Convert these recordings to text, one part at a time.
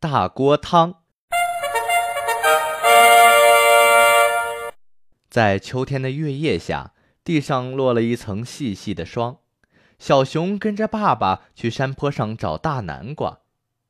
大锅汤，在秋天的月夜下，地上落了一层细细的霜。小熊跟着爸爸去山坡上找大南瓜，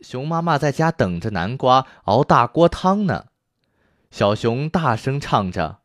熊妈妈在家等着南瓜熬大锅汤呢。小熊大声唱着：“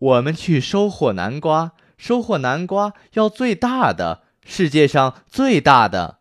我们去收获南瓜，收获南瓜要最大的，世界上最大的。”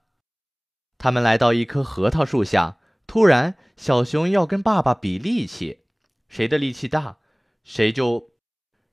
他们来到一棵核桃树下。突然，小熊要跟爸爸比力气，谁的力气大，谁就，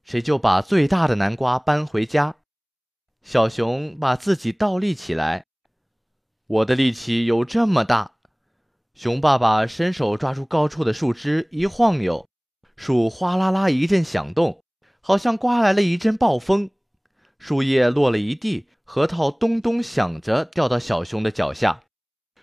谁就把最大的南瓜搬回家。小熊把自己倒立起来，我的力气有这么大。熊爸爸伸手抓住高处的树枝，一晃悠，树哗啦啦一阵响动，好像刮来了一阵暴风，树叶落了一地，核桃咚咚响着掉到小熊的脚下。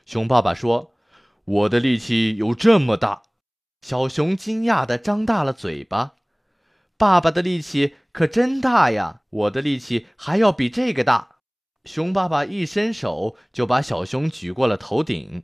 熊爸爸说。我的力气有这么大，小熊惊讶地张大了嘴巴。爸爸的力气可真大呀！我的力气还要比这个大。熊爸爸一伸手就把小熊举过了头顶，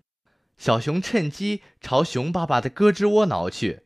小熊趁机朝熊爸爸的胳肢窝挠去。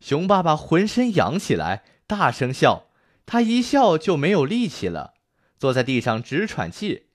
熊爸爸浑身痒起来，大声笑。他一笑就没有力气了，坐在地上直喘气。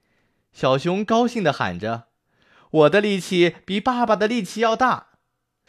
小熊高兴地喊着。我的力气比爸爸的力气要大，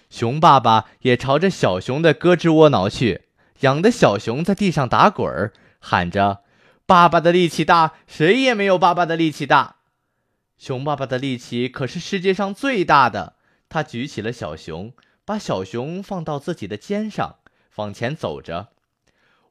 熊爸爸也朝着小熊的胳肢窝挠去，痒的小熊在地上打滚儿，喊着：“爸爸的力气大，谁也没有爸爸的力气大。”熊爸爸的力气可是世界上最大的，他举起了小熊，把小熊放到自己的肩上，往前走着。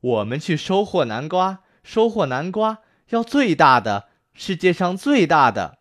我们去收获南瓜，收获南瓜要最大的，世界上最大的。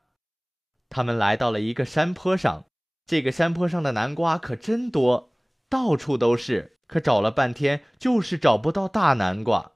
他们来到了一个山坡上，这个山坡上的南瓜可真多，到处都是。可找了半天，就是找不到大南瓜。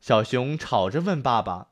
小熊吵着问爸爸：“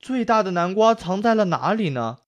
最大的南瓜藏在了哪里呢？”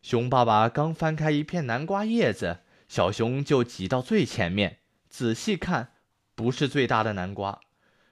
熊爸爸刚翻开一片南瓜叶子，小熊就挤到最前面，仔细看，不是最大的南瓜。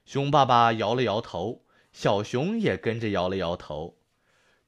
熊爸爸摇了摇头，小熊也跟着摇了摇头。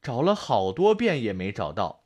找了好多遍也没找到，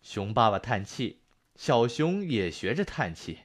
熊爸爸叹气，小熊也学着叹气。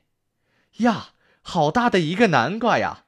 呀，好大的一个南瓜呀！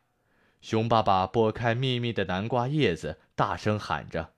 熊爸爸拨开密密的南瓜叶子，大声喊着。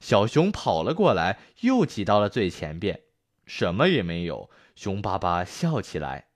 小熊跑了过来，又挤到了最前边，什么也没有。熊爸爸笑起来：“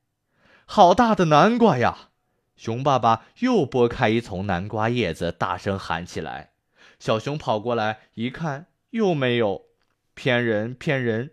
好大的南瓜呀！”熊爸爸又拨开一丛南瓜叶子，大声喊起来。小熊跑过来一看。又没有，骗人骗人！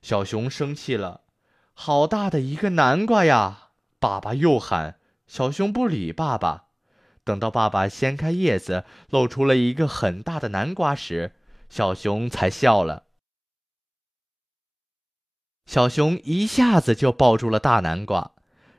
小熊生气了，好大的一个南瓜呀！爸爸又喊，小熊不理爸爸。等到爸爸掀开叶子，露出了一个很大的南瓜时，小熊才笑了。小熊一下子就抱住了大南瓜，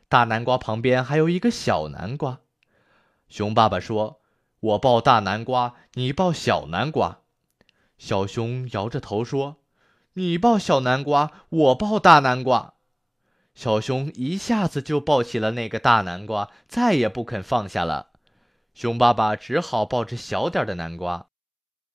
大南瓜旁边还有一个小南瓜。熊爸爸说：“我抱大南瓜，你抱小南瓜。”小熊摇着头说：“你抱小南瓜，我抱大南瓜。”小熊一下子就抱起了那个大南瓜，再也不肯放下了。熊爸爸只好抱着小点的南瓜。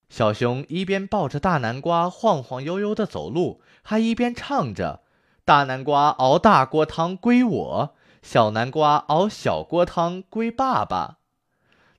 小熊一边抱着大南瓜晃晃悠悠地走路，还一边唱着：“大南瓜熬大锅汤归我，小南瓜熬小锅汤归爸爸。”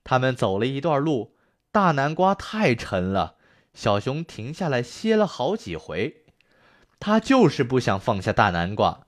他们走了一段路，大南瓜太沉了。小熊停下来歇了好几回，他就是不想放下大南瓜，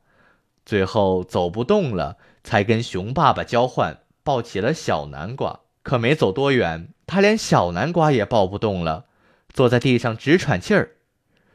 最后走不动了，才跟熊爸爸交换抱起了小南瓜。可没走多远，他连小南瓜也抱不动了，坐在地上直喘气儿。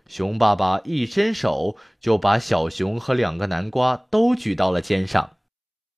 熊爸爸一伸手就把小熊和两个南瓜都举到了肩上。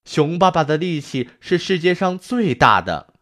熊爸爸的力气是世界上最大的。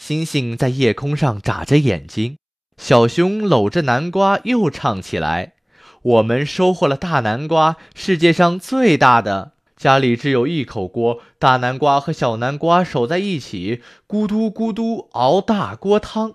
星星在夜空上眨着眼睛，小熊搂着南瓜又唱起来：“我们收获了大南瓜，世界上最大的。家里只有一口锅，大南瓜和小南瓜守在一起，咕嘟咕嘟熬大锅汤。